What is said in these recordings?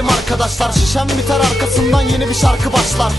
gidelim arkadaşlar. Şişem biter arkasından yeni bir şarkı başlar.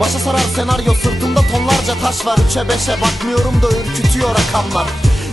Başa sarar senaryo sırtımda tonlarca taş var. Üçe beşe bakmıyorum da ürkütüyor rakamlar.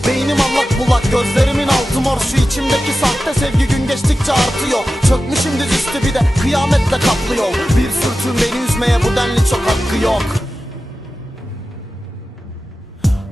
Beynim allak bullak gözlerimin altı mor. Şu içimdeki sahte sevgi gün geçtikçe artıyor. Çökmüşüm dizüstü bir de kıyametle kaplıyor. Bir sürtün beni üzmeye bu denli çok hakkı yok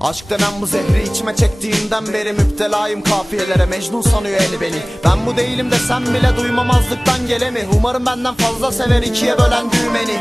Aşk denen bu zehri içime çektiğimden beri müptelayım kafiyelere. Mecnun sanıyor eli beni. Ben bu değilim desem bile duymamazlıktan gelemi. Umarım benden fazla sever ikiye bölen düğmeni.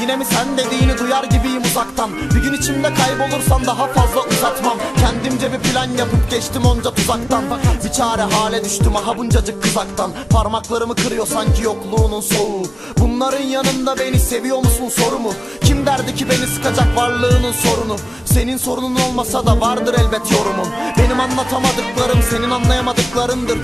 Yine mi sen dediğini duyar gibiyim uzaktan. Bir gün içimde kaybolursam daha fazla uzatmam. Kendimce bir plan yapıp geçtim onca tuzaktan. Bir çare hale düştüm aha buncacık kızaktan. Parmaklarımı kırıyor sanki yokluğunun soğuğu. Bunların yanında beni seviyor musun soru mu? Kim derdi ki beni sıkacak varlığının sorunu Senin sorunun olmasa da vardır elbet yorumun Benim anlatamadıklarım senin anlayamadıklarındır.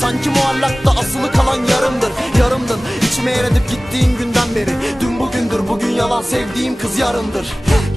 Sanki muallakta asılı kalan yarımdır. Yarımdın içime yer edip gittiğin günden beri. Dün bugündür bugün yalan sevdiğim kız yarındır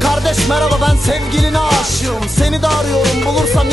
Kardeş merhaba ben sevgiline aşığım. Seni de arıyorum bulursam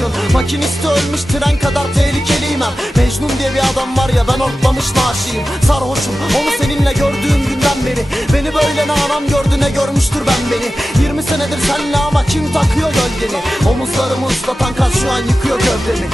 aşığım Makinisti ölmüş tren kadar tehlikeliyim hem Mecnun diye bir adam var ya ben ortlamış naşiyim Sarhoşum onu seninle gördüğüm günden beri. Beni böyle ne anam gördü ne görmüştür ben beni. 20 senedir senle ama kim takıyor gölgeni Omuzlarımı ıslatan kar şu an yıkıyor gövdemi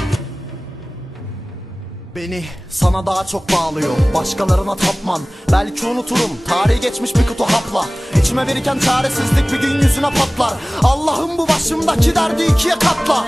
Beni sana daha çok bağlıyor. Başkalarına tapman. Belki unuturum. Tarihi geçmiş bir kutu hapla. İçime biriken çaresizlik bir gün yüzüne patlar. Allah'ım bu başımdaki derdi ikiye katla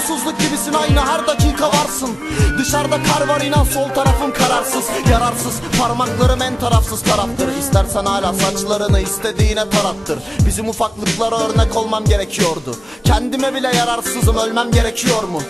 Uykusuzluk gibisin aynı her dakika varsın. Dışarıda kar var inan sol tarafım kararsız. Yararsız parmaklarım en tarafsız taraftır. İstersen hala saçlarını istediğine tarattır. Bizim ufaklıklara örnek olmam gerekiyordu. Kendime bile yararsızım ölmem gerekiyor mu?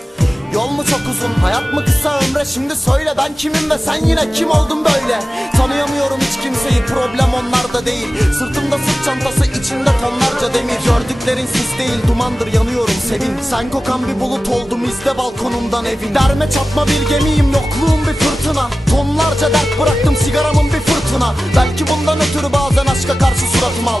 Mu çok uzun? Hayat mı kısa ömre? Şimdi söyle ben kimim ve sen yine kim oldun böyle? Tanıyamıyorum hiç kimseyi problem onlarda değil. Sırtımda sırt çantası içinde tonlarca demir. Gördüklerin sis değil dumandır yanıyorum sevin. Sen kokan bir bulut oldum izle balkonumdan evin. Derme çatma bir gemiyim yokluğum bir fırtına. Tonlarca dert bıraktım sigaramın bir fırtına. Belki bundan ötürü bazen aşka karşı suratım al.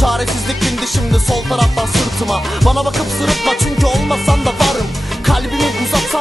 Çaresizlik bindi şimdi sol taraftan sırtıma. Bana bakıp sırıtma çünkü olmasan da varım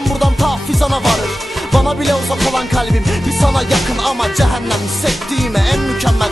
uzatsam buradan ta fizana varır. Bana bile uzak olan kalbim. Bir sana yakın ama cehennem Hissettiğime en mükemmel